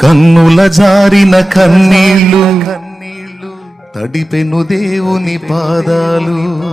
కన్నుల జారిన కన్నీళ్ళు కన్నీళ్ళు తడిపెను దేవుని పాదాలు.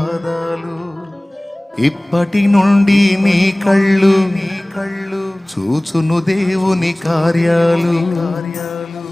ఇప్పటి నుండి నీ కళ్ళు నీ కళ్ళు చూచును దేవుని కార్యాలు కార్యాలు.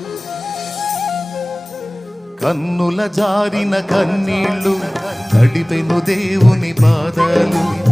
కన్నుల జారిన కన్నీళ్ళు తడిపెను దేవుని పాదాలు.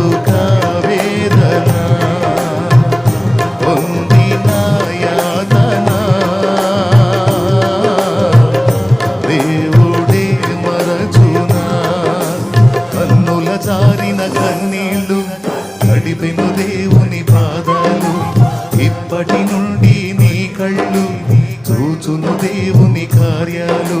చూచును దేవుని కార్యాలు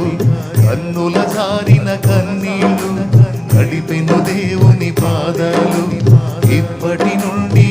కన్నుల జారిన కన్నీళ్ళు గడిపెను దేవుని పాదాలు. ఇప్పటి నుండి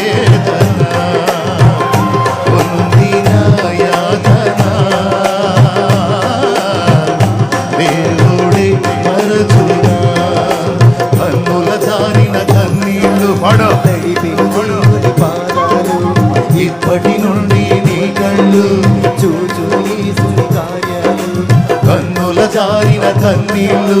కన్నీళ్ళు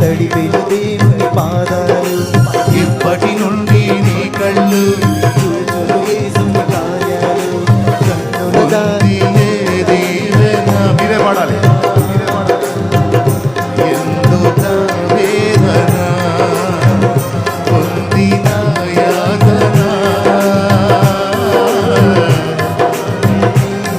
తడిపి